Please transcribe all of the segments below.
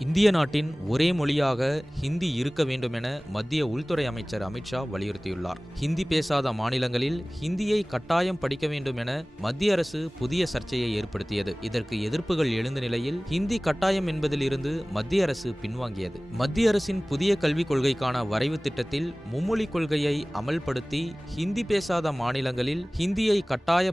இந்திய நாட்டின் ஒரே மொழியாக ஹிந்தி இருக்க வேண்டும் என மத்திய உள்துறை அமைச்சர் அமித்ஷா வலியுறுத்தியுள்ளார். ஹிந்தி பேசாத மாநிலங்களில் ஹிந்தியை கட்டாயம் படிக்க வேண்டும் என மத்திய அரசு புதிய சர்ச்சையை ஏற்படுத்தியது. இதற்கு எதிர்ப்புகள் எழுந்த நிலையில் ஹிந்தி கட்டாயம் என்பதில் இருந்து மத்திய அரசு பின்வாங்கியது. மத்திய அரசின் புதிய கல்விக் கொள்கைக்கான வரைவு திட்டத்தில் மும்மொழி கொள்கையை அமல்படுத்தி ஹிந்தி பேசாத மாநிலங்களில் ஹிந்தியை கட்டாய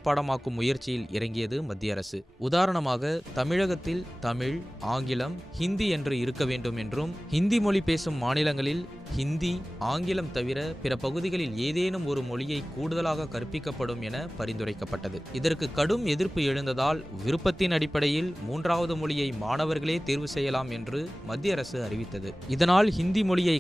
பாடமாக்கும் முயற்சியில் இறங்கியது மத்திய அரசு. உதாரணமாக தமிழகத்தில் தமிழ் ஆங்கிலம் ஹிந்தி என்று இருக்க வேண்டும் என்றும் ஹிந்தி மொழி பேசும் மாநிலங்களில் ஹிந்தி ஆங்கிலம் தவிர பிற பகுதிகளில் ஏதேனும் ஒரு மொழியை கூடுதலாக கற்பிக்கப்படும் என பரிந்துரைக்கப்பட்டது. இதற்கு கடும் எதிர்ப்பு எழுந்ததால் விருப்பத்தின் அடிப்படையில் மூன்றாவது மொழியை மாணவர்களே தேர்வு செய்யலாம் என்று மத்திய அரசு அறிவித்தது. இதனால் ஹிந்தி மொழியை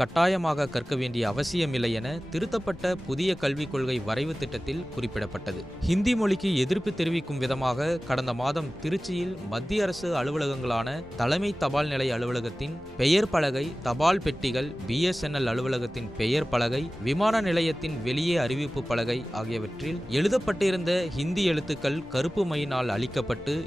கட்டாயமாக கற்க வேண்டிய அவசியமில்லை என திருத்தப்பட்ட புதிய கல்விக் கொள்கை வரைவு திட்டத்தில் குறிப்பிடப்பட்டது. ஹிந்தி மொழிக்கு எதிர்ப்பு தெரிவிக்கும் விதமாக கடந்த மாதம் திருச்சியில் மத்திய அரசு அலுவலகங்களான தலைமை தபால் நிலைய அலுவலகத்தின் பெயர் பலகை தபால் பெட்டிகள் பிஎஸ்என்எல் அலுவலகத்தின் பெயர் பலகை விமான நிலையத்தின் வெளியே அறிவிப்பு பலகை ஆகியவற்றில் எழுதப்பட்டிருந்த ஹிந்தி எழுத்துக்கள் கருப்பு மையினால் அளிக்கப்பட்டு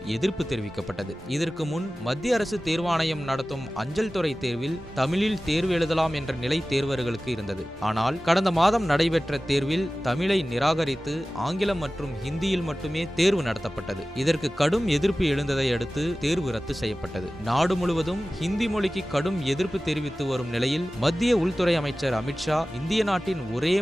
எதிர்ப்பு தெரிவிக்கப்பட்டது. இதற்கு முன் மத்திய அரசு தேர்வாணையம் நடத்தும் அஞ்சல் துறை தேர்வில் தமிழில் தேர்வு எழுதலாம் என்ற நிலை தேர்வர்களுக்கு இருந்தது. ஆனால் கடந்த மாதம் நடைபெற்ற தேர்வில் தமிழை நிராகரித்து ஆங்கிலம் மற்றும் ஹிந்தியில் மட்டுமே தேர்வு நடத்தப்பட்டது. இதற்கு கடும் எதிர்ப்பு எழுந்ததை அடுத்து தேர்வு ரத்து செய்யப்பட்டது. நாடு முழுவதும் ஹிந்தி மொழிக்கு கடும் எதிர்ப்பு தெரிவித்து வரும் நிலையில் மத்திய உள்துறை அமைச்சர் அமித்ஷா இந்திய நாட்டின் ஒரே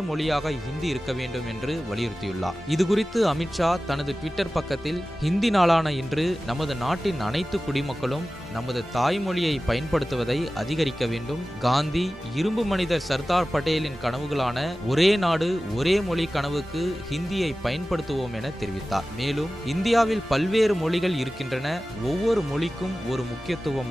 மொழியாக ஹிந்தி இருக்க வேண்டும் என்று வலியுறுத்தியுள்ளார். இதுகுறித்து அமித்ஷா தனது ட்விட்டர் பக்கத்தில் ஹிந்தி நாளான இன்று நமது நாட்டின் அனைத்து குடிமக்களும் நமது தாய்மொழியை பயன்படுத்துவதை அதிகரிக்க வேண்டும். காந்தி இரும்பு மனிதர் சர்தார் பட்டேலின் கனவுகளான ஒரே நாடு ஒரே மொழி கனவுக்கு ஹிந்தியை பயன்படுத்துவோம் என தெரிவித்தார். மேலும் இந்தியாவில் பல்வேறு மொழிகள் இருக்கின்றன. ஒவ்வொரு மொழிக்கும் ஒரு முக்கியத்துவம்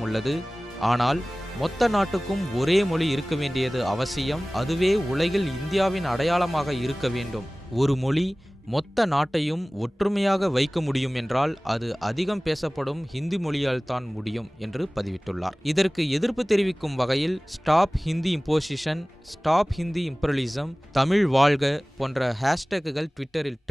உள்ளது. ஆனால் மொத்த நாட்டுக்கும் ஒரே மொழி இருக்க வேண்டியது அவசியம். அதுவே உலகில் இந்தியாவின் அடையாளமாக இருக்க வேண்டும். ஒரு மொழி மொத்த நாட்டையும் ஒற்றுமையாக வைக்க முடியும் என்றால் அது அதிகம் பேசப்படும் ஹிந்தி மொழியால் தான் முடியும் என்று பதிவிட்டுள்ளார். இதற்கு எதிர்ப்பு தெரிவிக்கும் வகையில் stop Hindi imposition stop Hindi imperialism Tamil வாழ்க போன்ற ஹேஷ்டேக்குகள் ட்விட்டரில்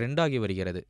ட்ரெண்டாகி வருகிறது.